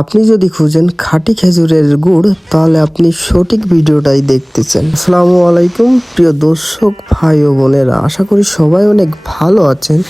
আপনি যদি খুঁজেন খাঁটি খেজুরের গুড়, তাহলে আপনি সঠিক ভিডিওটাই দেখতেছেন। আসসালামু আলাইকুম, প্রিয় দর্শক, ভাই ও বোনেরা। আশা করি সবাই অনেক ভালো আছেন।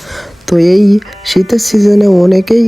তো এই শীতের সিজনে অনেকেই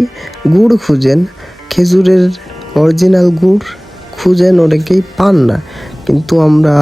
গুড় খুঁজেন। খেজুরের অরিজিনাল গুড় খুঁজেন, অনেকেই পান না। কিন্তু আমরা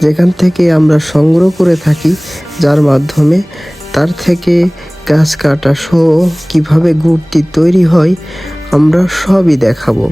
যেখান থেকে আমরা সংগ্রহ করে থাকি, যার মাধ্যমে তার থেকে গাছ কাটা সহ কীভাবে গুড়টি তৈরি হয়, আমরা সবই দেখাবো।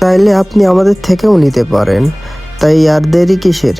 চাইলে আপনি আমাদের থেকেও নিতে পারেন। তাই আর দেরি কিসের?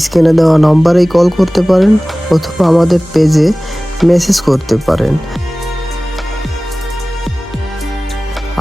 স্ক্রিনে দেওয়া নম্বরেই কল করতে পারেন অথবা আমাদের পেজে মেসেজ করতে পারেন।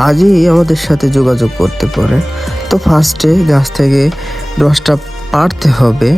আজই আমাদের সাথে যোগাযোগ করতে পারেন। তো ফার্স্টে গাছ থেকে রসটা পাড়তে হবে,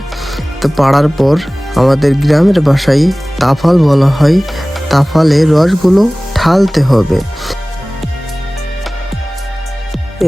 তো পাড়ার পর আমাদের গ্রামের বাসায় তাফাল বলা হয়। তাফালে রসগুলো ঢালতে হবে।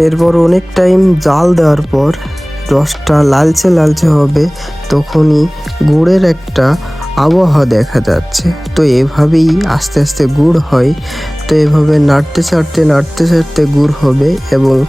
এরপর অনেক টাইম জাল দেওয়ার পর রসটা লালচে লালচে হবে, তখনই গুড়ের একটা আবহাওয়া দেখা যাচ্ছে। তো এভাবেই আস্তে আস্তে গুড় হয়। তো এভাবে নাড়তে চাড়তে নাড়তে চাড়তে গুড় হবে এবং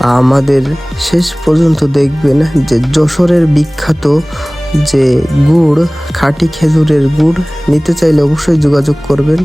আমাদের শেষ পর্যন্ত দেখবেন যে যশোরের বিখ্যাত যে গুড়, খাঁটি খেজুরের গুড়, নিতে চাইলে অবশ্যই যোগাযোগ করবেন।